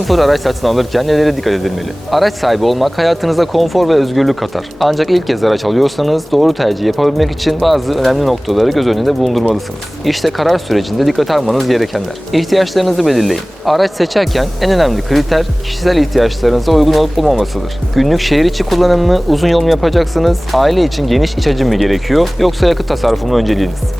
Sıfır araç satın alırken nelere dikkat edilmeli? Araç sahibi olmak hayatınıza konfor ve özgürlük katar. Ancak ilk kez araç alıyorsanız doğru tercih yapabilmek için bazı önemli noktaları göz önünde bulundurmalısınız. İşte karar sürecinde dikkat almanız gerekenler. İhtiyaçlarınızı belirleyin. Araç seçerken en önemli kriter kişisel ihtiyaçlarınıza uygun olup olmamasıdır. Günlük şehir içi kullanım mı, uzun yol mu yapacaksınız? Aile için geniş iç hacim mi gerekiyor yoksa yakıt tasarrufu mu önceliğiniz?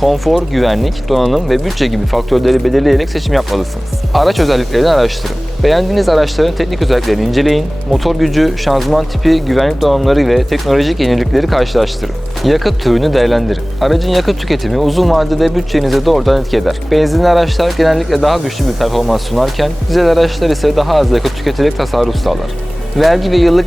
Konfor, güvenlik, donanım ve bütçe gibi faktörleri belirleyerek seçim yapmalısınız. Araç özelliklerini araştırın. Beğendiğiniz araçların teknik özelliklerini inceleyin. Motor gücü, şanzıman tipi, güvenlik donanımları ve teknolojik yenilikleri karşılaştırın. Yakıt türünü değerlendirin. Aracın yakıt tüketimi uzun vadede bütçenize doğrudan etki eder. Benzinli araçlar genellikle daha güçlü bir performans sunarken dizel araçlar ise daha az yakıt tüketerek tasarruf sağlar. Vergi ve yıllık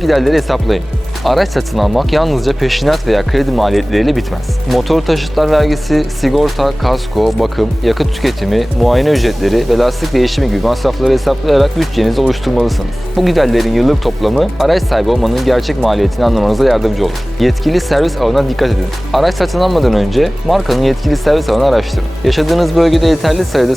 giderleri hesaplayın. Araç satın almak yalnızca peşinat veya kredi maliyetleriyle bitmez. Motor taşıtlar vergisi, sigorta, kasko, bakım, yakıt tüketimi, muayene ücretleri ve lastik değişimi gibi masrafları hesaplayarak bütçenizi oluşturmalısınız. Bu giderlerin yıllık toplamı araç sahibi olmanın gerçek maliyetini anlamanıza yardımcı olur. Yetkili servis ağına dikkat edin. Araç satın almadan önce markanın yetkili servis ağını araştırın. Yaşadığınız bölgede yeterli sayıda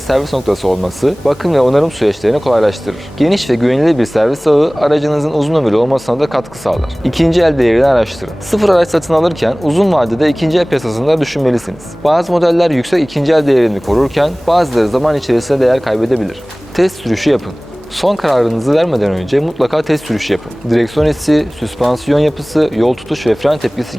servis noktası olması bakım ve onarım süreçlerini kolaylaştırır. Geniş ve güvenilir bir servis ağı aracınızın uzun ömürlü olmasına da katkı sağlar. İkinci el değerini araştırın. Sıfır araç satın alırken uzun vadede ikinci el piyasasında düşünmelisiniz. Bazı modeller yüksek ikinci el değerini korurken bazıları zaman içerisinde değer kaybedebilir. Test sürüşü yapın. Son kararınızı vermeden önce mutlaka test sürüşü yapın. Direksiyon hissi, süspansiyon yapısı, yol tutuş ve fren tepkisi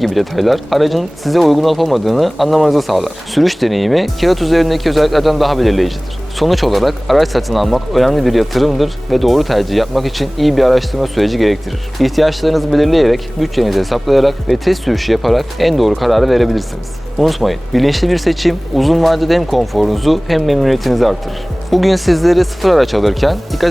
gibi detaylar aracın size uygun olup olmadığını anlamanızı sağlar. Sürüş deneyimi kağıt üzerindeki özelliklerden daha belirleyicidir. Sonuç olarak araç satın almak önemli bir yatırımdır ve doğru tercih yapmak için iyi bir araştırma süreci gerektirir. İhtiyaçlarınızı belirleyerek, bütçenizi hesaplayarak ve test sürüşü yaparak en doğru kararı verebilirsiniz. Unutmayın, bilinçli bir seçim uzun vadede hem konforunuzu hem memnuniyetinizi artırır. Bugün sizlere sıfır araç alırken dikkat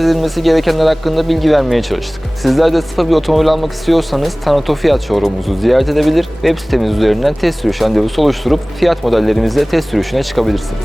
edilmesi gerekenler hakkında bilgi vermeye çalıştık. Sizler de sıfır bir otomobil almak istiyorsanız Tanato Fiyat Showroom'umuzu ziyaret edebilir, web sitemiz üzerinden test sürüş randevusu oluşturup fiyat modellerimizle test sürüşüne çıkabilirsiniz.